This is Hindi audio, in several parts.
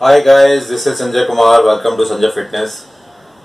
Hi guys this is Sanjay Kumar welcome to Sanjay fitness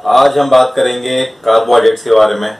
आज हम बात करेंगे कार्बोहाइड्रेट्स के बारे में।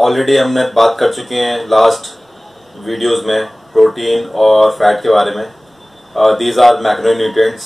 ऑलरेडी हमने बात कर चुके हैं लास्ट वीडियोस में प्रोटीन और फैट के बारे में। दीज आर मैक्रोन्यूट्रिएंट्स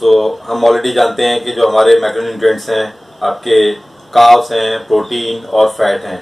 सो हम ऑलरेडी जानते हैं कि जो हमारे मैक्रोन्यूट्रिएंट्स हैं, आपके काव्स हैं प्रोटीन और फैट हैं।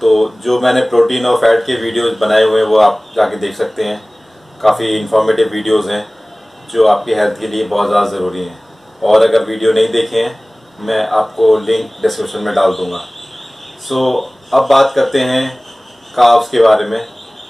तो जो मैंने प्रोटीन और फैट के वीडियोज़ बनाए हुए हैं, वो आप जाके देख सकते हैं। काफ़ी इंफॉर्मेटिव वीडियोज़ हैं। जो आपकी हेल्थ के लिए बहुत ज़्यादा ज़रूरी हैं। और अगर वीडियो नहीं देखे हैं मैं आपको लिंक डिस्क्रिप्शन में डाल दूँगा। सो so, अब बात करते हैं काव्स के बारे में।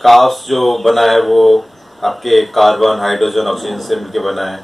काव्स जो बना है वो आपके कार्बन हाइड्रोजन ऑक्सीजन से मिलकर बना है।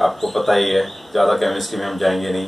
आपको पता ही है ज़्यादा केमिस्ट्री में हम जाएँगे नहीं।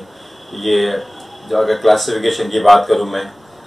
ये जो अगर क्लासिफिकेशन की बात करूँ मैं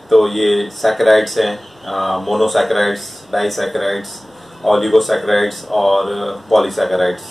तो ये सैकराइड्स हैं मोनोसैकराइड्स डाइसैकराइड्स ऑलिगोसैकराइड्स और पॉलीसैकराइड्स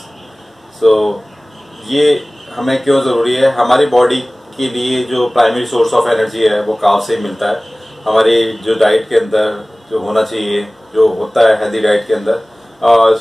सो so, ये हमें क्यों ज़रूरी है? हमारी बॉडी के लिए जो प्राइमरी सोर्स ऑफ़ एनर्जी है वो काव से ही मिलता है। हमारी जो डाइट के अंदर जो होना चाहिए जो होता है हेल्दी डाइट के अंदर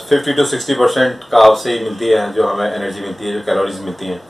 फिफ्टी टू सिक्सटी परसेंट काव से ही मिलती है जो हमें एनर्जी मिलती है जो कैलोरीज मिलती हैं।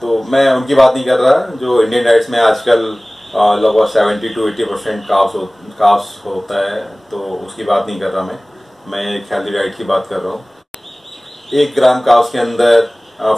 तो मैं उनकी बात नहीं कर रहा जो इंडियन डाइट्स में आजकल लगभग seventy to eighty percent carbs हो, काव्स होता है तो उसकी बात नहीं कर रहा मैं। मैं एक हेल्दी डाइट की बात कर रहा हूँ। एक ग्राम के अंदर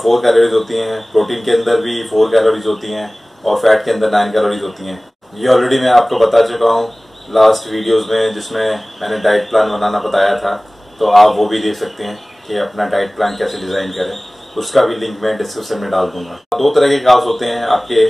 फोर कैलोरीज होती हैं प्रोटीन के अंदर भी फोर कैलोरीज होती हैं और फैट के अंदर नाइन कैलोरीज होती हैं। ये ऑलरेडी मैं आपको बता चुका हूँ लास्ट वीडियोस में जिसमें मैंने डाइट प्लान बनाना बताया था। तो आप वो भी देख सकते हैं कि अपना डाइट प्लान कैसे डिज़ाइन करें। उसका भी लिंक मैं डिस्क्रिप्शन में डाल दूँगा। दो तरह के काव्स होते हैं, आपके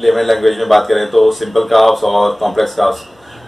लेमन लैंग्वेज में बात करें तो सिंपल काव्स और complex carbs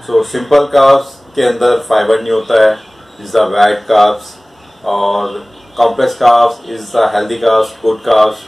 so simple carbs के अंदर फाइबर नहीं होता है द वाइट काव्स और complex carbs is the healthy carbs good carbs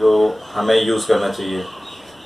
जो हमें यूज़ करना चाहिए।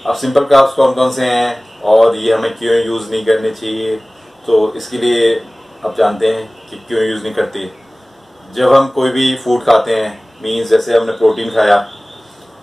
अब सिंपल काव्स कौन कौन से हैं? और ये हमें क्यों यूज़ नहीं करने चाहिए? तो इसके लिए आप जानते हैं कि क्यों यूज़ नहीं करते। जब हम कोई भी फ़ूड खाते हैं मीन्स जैसे हमने प्रोटीन खाया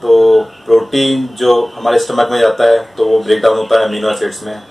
तो प्रोटीन जो हमारे स्टमक में जाता है तो वो ब्रेक डाउन होता है अमीनो एसिड्स में।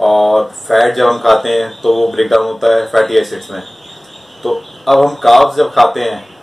और फैट जब हम खाते हैं तो वो ब्रेक डाउन होता है फैटी एसिड्स में। तो अब हम काव्स जब खाते हैं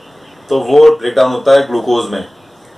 तो वो ब्रेक डाउन होता है ग्लूकोज में।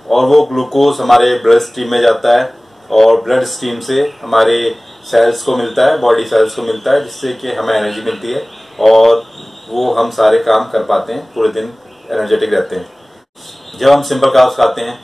और वो ग्लूकोज हमारे ब्लड स्ट्रीम में जाता है और ब्लड स्ट्रीम से हमारे सेल्स को मिलता है बॉडी सेल्स को मिलता है, जिससे कि हमें एनर्जी मिलती है और वो हम सारे काम कर पाते हैं, पूरे दिन एनर्जेटिक रहते हैं। जब हम सिंपल काव्स खाते हैं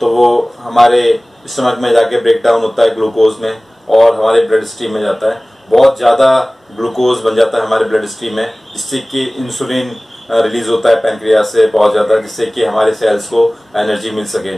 तो वो हमारे स्टमक में जाके ब्रेक डाउन होता है ग्लूकोज में और हमारे ब्लड स्ट्रीम में जाता है। बहुत ज़्यादा ग्लूकोज बन जाता है हमारे ब्लड स्ट्रीम में, जिससे कि इंसुलिन रिलीज़ होता है पैनक्रियाज से बहुत ज़्यादा, जिससे कि हमारे सेल्स को एनर्जी मिल सके।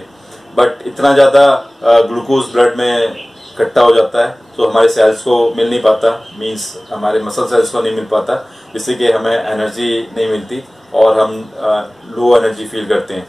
बट इतना ज़्यादा ग्लूकोज ब्लड में इकट्ठा हो जाता है तो हमारे सेल्स को मिल नहीं पाता। मींस हमारे मसल सेल्स को नहीं मिल पाता, जिससे कि हमें एनर्जी नहीं मिलती और हम लो एनर्जी फील करते हैं।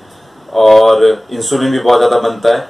और इंसुलिन भी बहुत ज़्यादा बनता है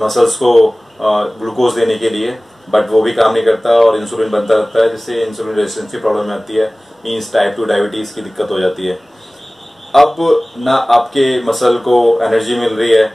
मसल्स को ग्लूकोज देने के लिए। बट वो भी काम नहीं करता और इंसुलिन बनता रहता है, जिससे इंसुलिन रेजिस्टेंस की प्रॉब्लम आती है। मीन्स टाइप टू डायबिटीज़ की दिक्कत हो जाती है। अब ना आपके मसल को एनर्जी मिल रही है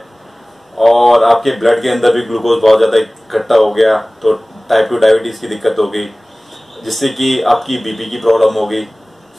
और आपके ब्लड के अंदर भी ग्लूकोज बहुत ज़्यादा इकट्ठा हो गया तो टाइप टू डायबिटीज़ की दिक्कत हो गई जिससे कि आपकी बीपी की प्रॉब्लम हो गई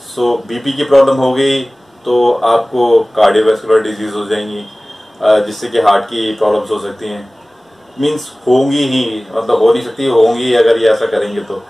सो बीपी की प्रॉब्लम हो गई तो आपको कार्डियोवेस्कुलर डिज़ीज़ हो जाएँगी जिससे कि हार्ट की प्रॉब्लम्स हो सकती हैं। मीन्स होंगी ही मतलब हो नहीं सकती होंगी अगर ये ऐसा करेंगे तो।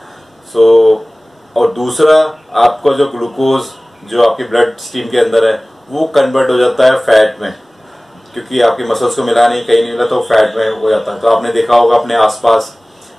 सो so, और दूसरा आपका जो ग्लूकोज जो आपकी ब्लड स्ट्रीम के अंदर है वो कन्वर्ट हो जाता है फैट में। क्योंकि आपके मसल्स को मिला नहीं कहीं नहीं मिला तो फैट में हो जाता है। तो आपने देखा होगा अपने आसपास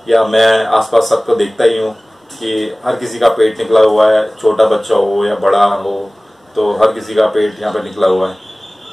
या मैं आसपास सबको देखता ही हूँ कि हर किसी का पेट निकला हुआ है छोटा बच्चा हो या बड़ा हो तो हर किसी का पेट यहाँ पर निकला हुआ है।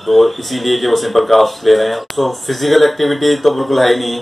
तो इसीलिए कि वो सिंपल काफ्स ले रहे हैं। सो फ़िज़िकल एक्टिविटी तो बिल्कुल है ही नहीं,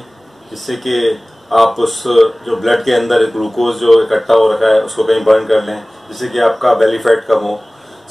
जिससे कि आप उस, जो ब्लड के अंदर ग्लूकोज जो इकट्ठा हो रखा है, उसको कहीं बर्न कर लें, जिससे कि आपका बेली फैट कम हो।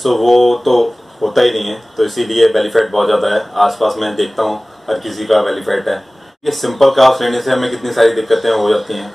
सो वो तो होता ही नहीं है तो इसीलिए बेली फैट बहुत ज़्यादा है। आसपास मैं देखता हूँ, हर किसी का बेली फैट है। ये सिंपल काफ्स लेने से हमें कितनी सारी दिक्कतें हो जाती हैं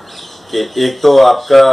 कि एक तो आपका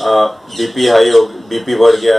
बीपी हाई हो बीपी बढ़ गया,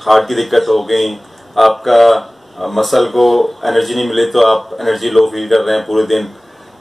हार्ट की दिक्कत हो गई, आपका मसल को एनर्जी नहीं मिले तो आप एनर्जी लो फील कर रहे हैं पूरे दिन।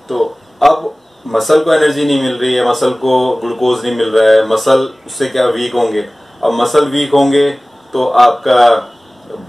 तो अब मसल को एनर्जी नहीं मिल रही है, मसल को ग्लूकोज नहीं मिल रहा है, मसल उससे क्या वीक होंगे? अब मसल वीक होंगे तो आपका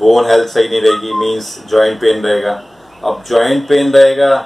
बोन हेल्थ सही नहीं रहेगी मींस जॉइंट पेन रहेगा। अब जॉइंट पेन रहेगा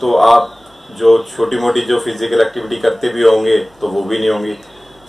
तो आप जो छोटी मोटी जो फ़िज़िकल एक्टिविटी करते भी होंगे तो वो भी नहीं होंगी।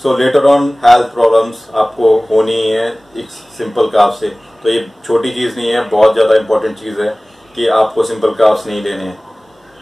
So later on health problems आपको होनी है एक सिंपल काफ से। तो ये छोटी चीज़ नहीं है, बहुत ज़्यादा इंपॉर्टेंट चीज़ है कि आपको सिंपल काफ्स नहीं लेने हैं।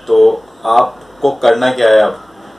तो आपको करना क्या है अब?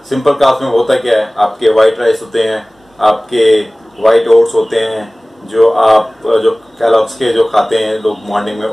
सिंपल काफ्स में होता क्या है? आपके वाइट राइस होते हैं, आपके वाइट ओट्स होते हैं, जो आप, जो कैलॉक्स के जो खाते हैं लोग मॉर्निंग में,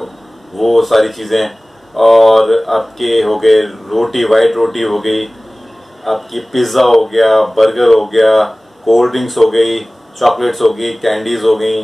वो सारी चीज़ें और आपके हो गए रोटी वाइट रोटी हो गई, आपकी पिज़्ज़ा हो गया बर्गर हो गया कोल्ड ड्रिंक्स हो गई, चॉकलेट्स हो गई, कैंडीज हो गई,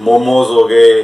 मोमोज हो गए,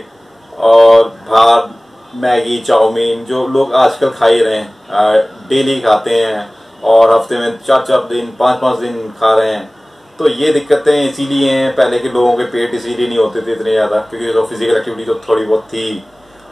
और भात, मैगी, चाउमीन, जो लोग आजकल खा ही रहे हैं डेली खाते हैं, और हफ़्ते में चार चार दिन, पाँच पाँच दिन खा रहे हैं। तो ये दिक्कतें इसीलिए हैं, पहले के लोगों के पेट इसीलिए नहीं होते थे इतने ज़्यादा, क्योंकि तो फ़िज़िकल एक्टिविटी तो थोड़ी बहुत थी,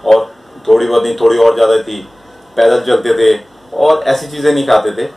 और थोड़ी बहुत नहीं, थोड़ी और ज़्यादा थी, पैदल चलते थे, और ऐसी चीज़ें नहीं खाते थे,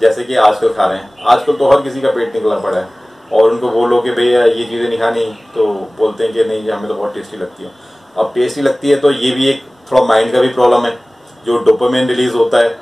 जैसे कि आजकल खा रहे हैं। आजकल तो हर किसी का पेट निकला पड़ा है। और उनको बोलो कि भैया ये चीज़ें नहीं खानी। तो बोलते हैं कि नहीं हमें तो बहुत टेस्टी लगती है। अब टेस्टी लगती है तो ये भी एक थोड़ा माइंड का भी प्रॉब्लम है जो डोपामिन रिलीज़ होता है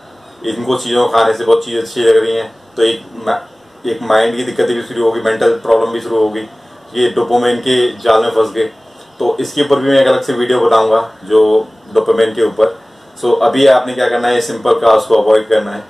इनको चीज़ों खाने से बहुत चीज़ अच्छी लग रही हैं तो एक एक माइंड की दिक्कतें भी शुरू होगी मेंटल प्रॉब्लम भी शुरू होगी ये डोपामिन के जाल में फंस गए। तो इसके ऊपर भी मैं एक अलग से वीडियो बनाऊँगा जो डोपामिन के ऊपर। सो so, अभी आपने क्या करना है सिंपल काफ्स को अवॉइड करना है।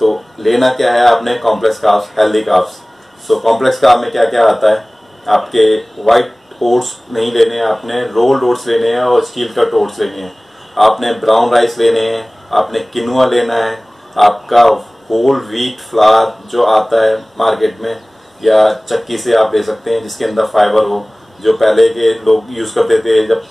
तो लेना क्या है आपने? Complex carbs healthy carbs so complex carb में क्या क्या आता है? आपके वाइट ओट्स नहीं लेने हैं, आपने रोल्ड ओट्स लेने हैं और स्टील कट ओट्स लेने हैं। आपने ब्राउन राइस लेने हैं, आपने किनुआ लेना है, आपका होल व्हीट फ्लावर जो आता है मार्केट में, या चक्की से आप ले सकते हैं, जिसके अंदर फाइबर हो, जो पहले के लोग यूज़ करते थे, जब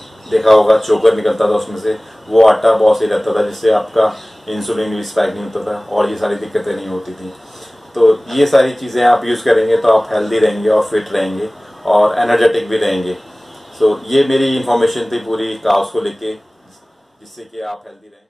देखा होगा चोकर निकलता था उसमें से, वो आटा बहुत सही रहता था, जिससे आपका इंसुलिन भी स्पाइक नहीं होता था, और ये सारी दिक्कतें नहीं होती थी। तो ये सारी चीज़ें आप यूज़ करेंगे तो आप हेल्दी रहेंगे और फिट रहेंगे और एनर्जेटिक भी रहेंगे। सो so, ये मेरी इन्फॉर्मेशन थी पूरी काउस को लेके जिससे कि आप हेल्दी रहें।